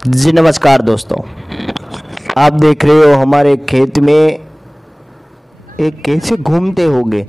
जी, नमस्कार दोस्तों। आप देख रहे हो हमारे खेत में एक कैसे घूमते होगे,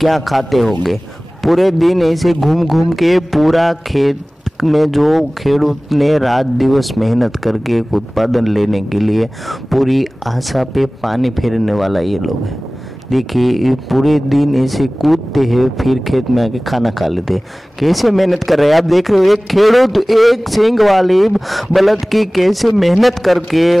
क्या खाते होगे। पूरे दिन ऐसे घूम घूम के पूरा खेत में जो खेडूत ने रात दिवस मेहनत करके एक उत्पादन लेने के लिए पूरी आशा पे पानी फेरने वाला ये लोग है। देखिए पूरे दिन ऐसे कूदते हैं, फिर खेत में आके खाना खा लेते हैं। कैसे मेहनत कर रहे हैं? आप देख रहे हो, एक खेडूत एक सिंग वाली बलद की कैसे मेहनत करके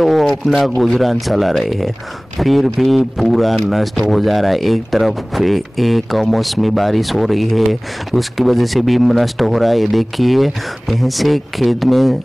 वो अपना गुजरान चला रहे हैं। फिर भी पूरा नष्ट हो जा रहा है। एक तरफ़ एक मौसमी बारिश हो रही है, उसकी वजह से भी नष्ट हो रहा है। देखिए भैंसे खेत में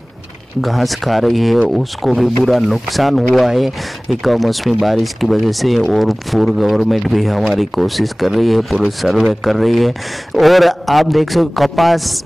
घास खा रही है, उसको भी बुरा नुकसान हुआ है। एक मौसमी बारिश की वजह से और पूर्व गवर्नमेंट भी हमारी कोशिश कर रही है, पूरे सर्वे कर रही है। और आप देख सकते कपास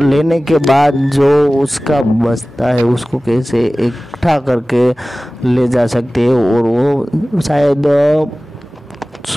लेने के बाद जो उसका बचता है, उसको कैसे इकट्ठा करके ले जा सकते हैं। और वो शायद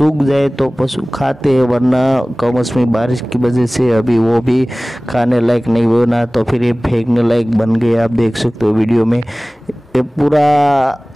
सूख जाए तो पशु खाते हैं, वरना कमोसमी बारिश की वजह से अभी वो भी खाने लायक नहीं बना तो फिर ये फेंकने लायक बन गए। आप देख सकते हो वीडियो में। ये पूरा,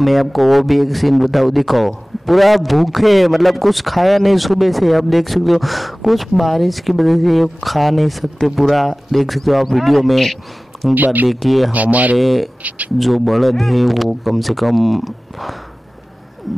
मैं आपको वो भी एक सीन बताऊँ, दिखाओ। पूरा भूखे मतलब कुछ खाया नहीं सुबह से, आप देख सकते हो। कुछ बारिश की वजह से ये खा नहीं सकते, पूरा देख सकते हो आप वीडियो में। एक बार देखिए, हमारे जो बड़द है, वो कम से कम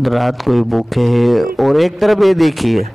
रात को ही भूखे है। और एक तरफ़ ये देखिए,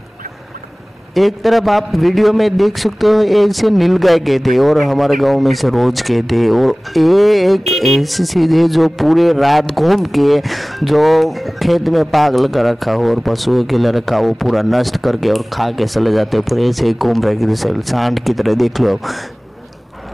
एक तरफ़ आप वीडियो में देख सकते हो एक से नीलगाय कहते और हमारे गाँव में से रोज कहते और ये एक ऐसी चीज़ है जो पूरे रात घूम के, जो खेत में पाग लगा रखा हो और पशुओं के लिए रखा हो, पूरा नष्ट करके और खा के चले जाते हो। पूरे ऐसे ही घूम रहे सांड की तरह देख लो।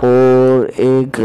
और एक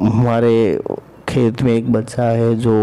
हमारे खेत में एक बच्चा है जो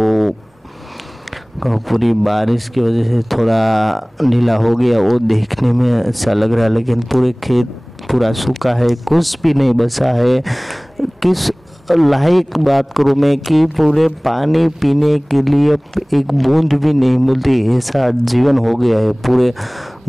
पूरी बारिश की वजह से थोड़ा नीला हो गया। वो देखने में अच्छा लग रहा है, लेकिन पूरे खेत पूरा सूखा है, कुछ भी नहीं बचा है। किस लायक बात करूँ मैं कि पूरे पानी पीने के लिए एक बूंद भी नहीं मिलती, ऐसा जीवन हो गया है। पूरे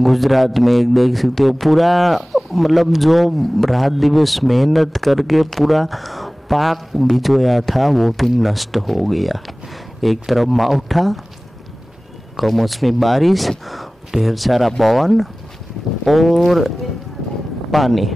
गुजरात में एक देख सकते हो, पूरा मतलब जो रात दिवस मेहनत करके पूरा पाक भिजोया था, वो भी नष्ट हो गया। एक तरफ़ माउठा कमोसमी बारिश ढेर सारा पवन और पानी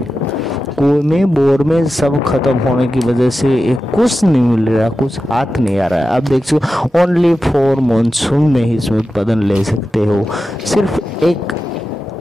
कुएँ में बोर में सब खत्म होने की वजह से एक कुछ नहीं मिल रहा कुछ हाथ नहीं आ रहा है आप देख सकते ओनली फॉर मानसून में ही इसमें उत्पादन ले सकते हो सिर्फ़ एक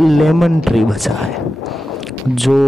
लेमन ट्री बचा है जो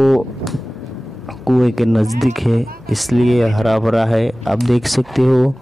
कुएँ के नज़दीक है इसलिए हरा भरा है आप देख सकते हो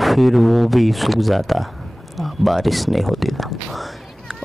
फिर वो भी सूख जाता बारिश नहीं होती था।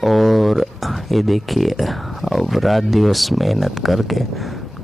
और ये देखिए, अब रात दिवस मेहनत करके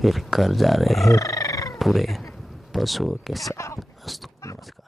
फिर कर जा रहे हैं पूरे पशुओं के साथ। नमस्कार।